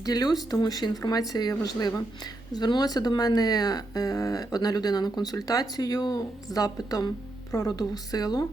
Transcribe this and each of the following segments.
ділюсь, тому що інформація є важлива. Звернулася до мене е, одна людина на консультацію з запитом про родову силу,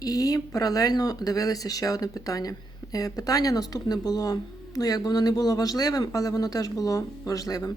і паралельно дивилися ще одне питання. Е, Питання наступне було, ну якби воно не було важливим, але воно теж було важливим.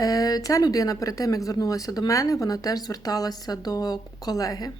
Е, Ця людина перед тим, як звернулася до мене, вона теж зверталася до колеги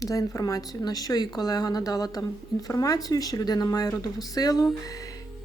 за інформацією, на що їй колега надала там інформацію, що людина має родову силу.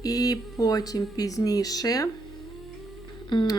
І потім пізніше,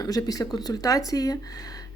вже після консультації,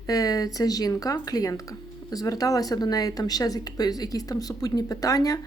е, ця жінка, клієнтка, зверталася до неї там ще з якісь там супутні питання,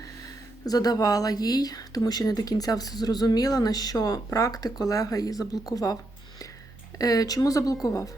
задавала їй, тому що не до кінця все зрозуміла, на що практик колега її заблокував. Е, Чому заблокував?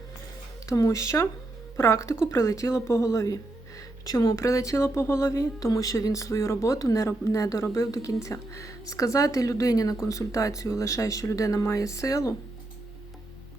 Тому що практику прилетіло по голові. Чому прилетіло по голові? Тому що він свою роботу не, роб- не доробив до кінця. Сказати людині на консультацію лише, що людина має силу,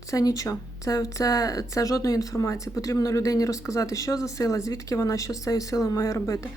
це нічого. Це, це, це жодної інформації. Потрібно людині розказати, що за сила, звідки вона, що з цією силою має робити.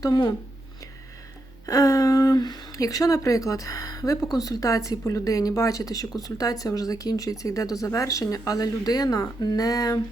Тому, е, якщо, наприклад, ви по консультації по людині бачите, що консультація вже закінчується, йде до завершення, але людина не,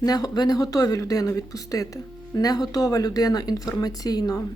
не ви не готові людину відпустити. Не готова людина інформаційно.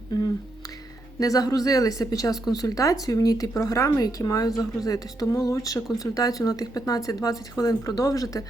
не загрузилися під час консультації в ній ті програми, які мають загрузитись. Тому лучше консультацію на тих 15-20 хвилин продовжити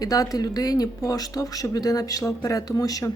і дати людині поштовх, щоб людина пішла вперед, тому що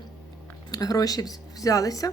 гроші взялися,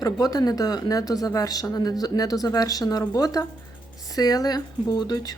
робота не до, не дозавершена. Не до- Недозавершена робота, сили будуть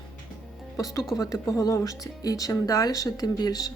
постукувати по головушці. І чим далі, тим більше.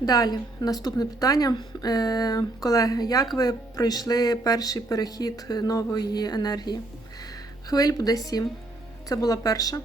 Далі, наступне питання. Е, колеги, як ви пройшли перший перехід нової енергії? Хвиль буде 7. Це була перша.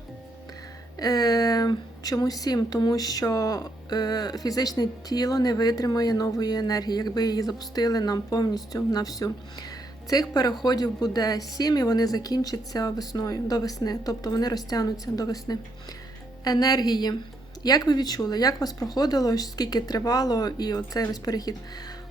Е, чому 7? Тому що е, фізичне тіло не витримує нової енергії, якби її запустили нам повністю на всю. Цих переходів буде 7 і вони закінчаться весною, до весни, тобто вони розтягнуться до весни. Енергії. Як ви відчули, як вас проходило, скільки тривало і оцей весь перехід?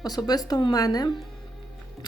Особисто у мене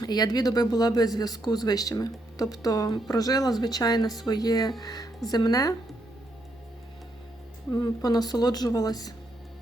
я дві доби була без зв'язку з вищими. Тобто прожила звичайне своє земне, понасолоджувалась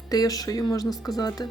тишою, можна сказати.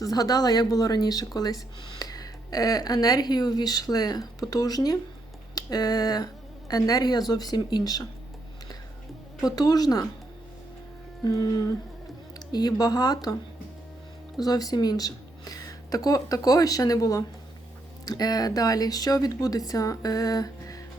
Згадала, як було раніше колись. Е, Енергію війшли потужні, е, енергія зовсім інша. Потужна, її багато, зовсім інше. Тако, такого ще не було. Е, далі, що відбудеться? Е,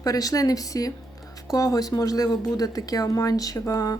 перейшли не всі. В когось, можливо, буде така оманчива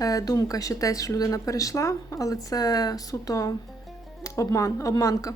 е, думка, що теж людина перейшла, але це суто обман, обманка.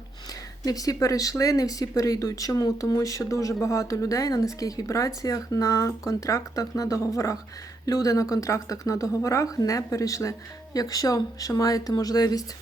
Не всі перейшли, не всі перейдуть. Чому? Тому що дуже багато людей на низьких вібраціях, на контрактах, на договорах. Люди на контрактах, на договорах не перейшли. Якщо ще маєте можливість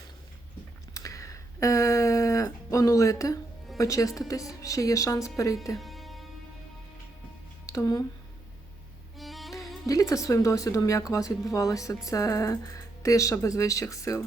е, онулити, очиститись, ще є шанс перейти. Тому діліться своїм досвідом, як у вас відбувалося це тиша без вищих сил.